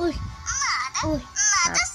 อุ้ยอุ้ยครับ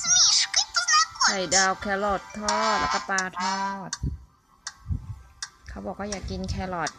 ไข่ดาวแครอททอดแล้วก็ปลาทอด เขาบอกว่าอยากกินแครอท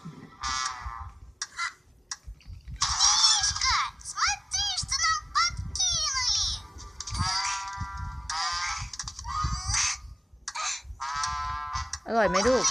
อร่อยไหมลูก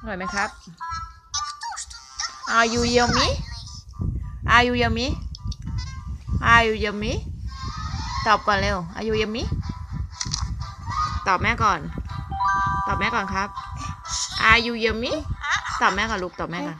อร่อยไหมครับ Are you yummy? Are you yummy? อายุยมิตอบก่อนเร็วอายุยมิตอบแม่ก่อน ตอบแม่ก่อนครับอายุยมิตอบแม่ก่อนลูกตอบแม่ก่อน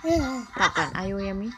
ตอบก่อนอายุยมิ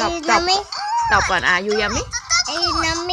ตอบตอบตอบก่อนอายุยมิไอายุยม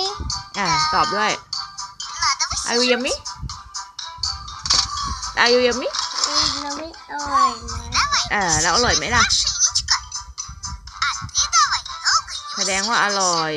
อ่าตอบด้วยอายุยมิอายุยมมี่ออร่อยไหมอ่าแล้วอร่อยไหมล่ะ แสดงว่าอร่อย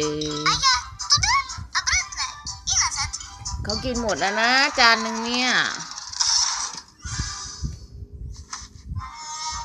เขากินหมดแล้วนะ จานหนึ่งเนี่ย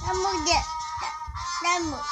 ได้วมึงเด็กแล้วมึง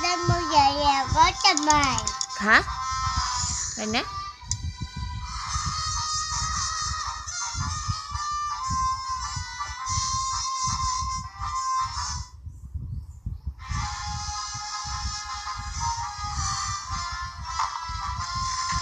แล้วมึงใหญ่ๆก็จะไม่คะอะไรนะ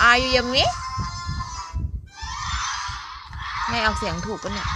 Are you yummy แม่เอาเสียงถูกปะเนี่ย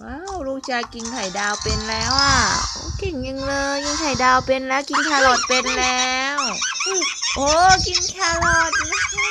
ว้าวลูกชายกินไข่ดาวเป็นแล้วอะโอ้เก่งยังเลยกินไข่ดาวเป็นแล้ว กินแครอทเป็นแล้วโอ้กินแครอทนะคะ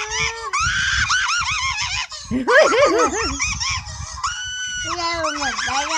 ไม่ได้หมดได้ไง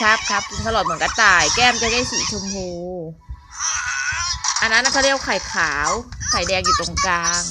ครับครับกินแครอทเหมือนกระต่าย แก้มจะได้สีชมพูันนั้นเขาเรียกไข่ขาว ไข่แดงอยู่ตรงกลาง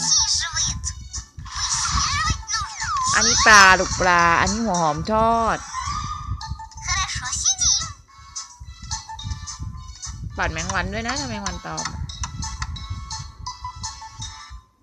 อันนี้ปลาลูกปลา อันนี้หัวหอมทอด ปัดแมงวันด้วยนะทำแมงวันตอม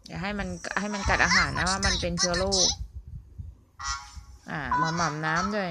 อย่าให้มันให้มันกัดอาหารนะว่ามันเป็นเชื้อโรค อ่ามาหม่ำน้ำด้วย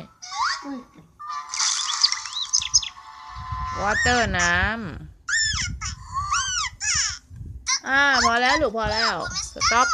วอเตอร์น้ำ่าพอแล้วลูกพอแล้วสต๊อป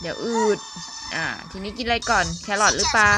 เดี๋ยวอืดอ่า ทีนี้กินอะไรก่อน แครอทหรือปลา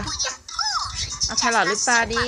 เอาแครอทหรือปลาดี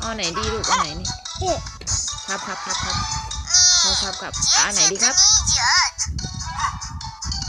เอาไหนดีลูกเอาไหนนี่ครับครับครับครับครับครับครับอันไหนดีครับ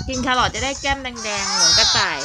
กินแครอทจะได้แก้มแดงๆเหมือนกระต่าย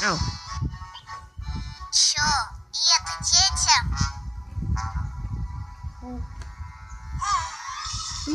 เอ้า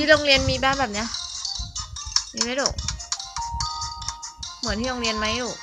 ที่โรงเรียนมีบ้านแบบเนี้ย มีไหมลูก เหมือนที่โรงเรียนไหมลูก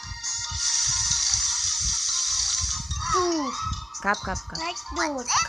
ครับครับครับ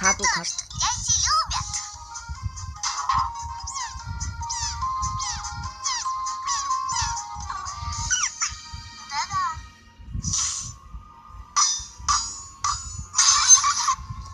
ครับลูกครับ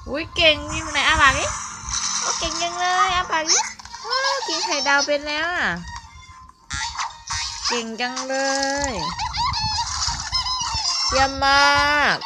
อุ้ยเก่งนี่ไหนอาบากิโอ้เก่งยังเลยอาบากิ กินไข่ดาวเป็นแล้วอะ เก่งจังเลยเยี่ยมมาก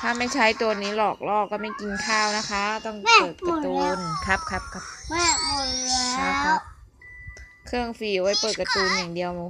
ถ้าไม่ใช้ตัวนี้หลอกล่อก็ไม่กินข้าวนะคะ ต้องเปิดการ์ตูนครับครับครับแม่หมดแล้ว เครื่องฟรีไว้เปิดการ์ตูนอย่างเดียวโม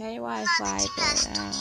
ช้ Wi-Fi เปิดแล้ว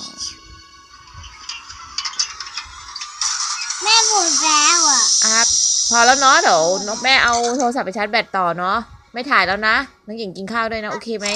แม่หมดแล้วอะครับ พอแล้วเนาะเดี๋ยวนกแม่เอาโทรศัพท์ไปชาร์จแบตต่อเนาะไม่ถ่ายแล้วนะน้องหญิงกินข้าวด้วยนะ โอเคไหม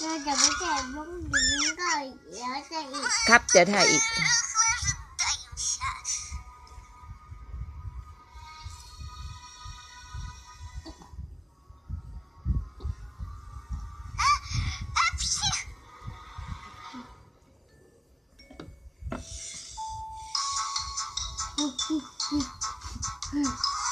เราจะไม่ใช่บ้องดิ้งก็อีกแล้วจะอีก ครับ เดี๋ยวถ่ายอีก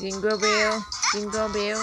Jingle bell Jingle bell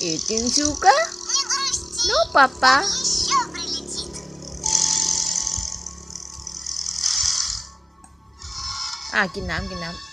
eating sugar Не грусти, no papa еще прилетит. อ่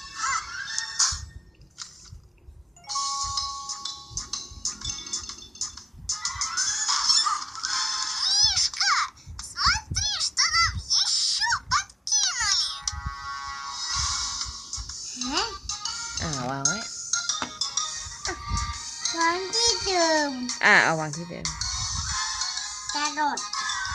อ่าเอาวางที่เดิมกระโดด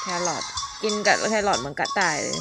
แครอทกินกับแครอทเหมือนกระต่ายเลย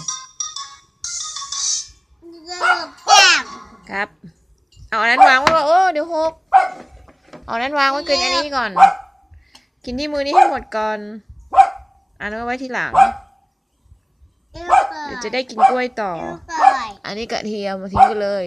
กระโดดจับครับ เอาอันนั้นวางไว้ก่อนโอ้เดี๋ยวหกเอาอันนั้นวางไว้กินอันนี้ก่อน กินที่มือนี้ให้หมดก่อนอันนั้นไว้ทีหลังเอวก่อนเดี๋ยวจะได้กินกล้วยต่อเอวก่อนอันนี้กระเทียมมาทิ้งไปเลย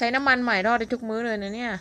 ใช้น้ำมันใหม่ทอดได้ทุกมื้อเลยนะเนี่ย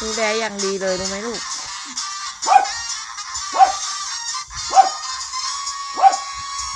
ดูแลอย่างดีเลยรู้ไหมลูก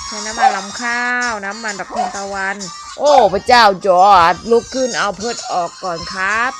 ใช้น้ำมันลำข้าวน้ำมันดอกทานตะวัน โอ้ พระเจ้าจอดลุกขึ้นเอาเพิดออกก่อนครับ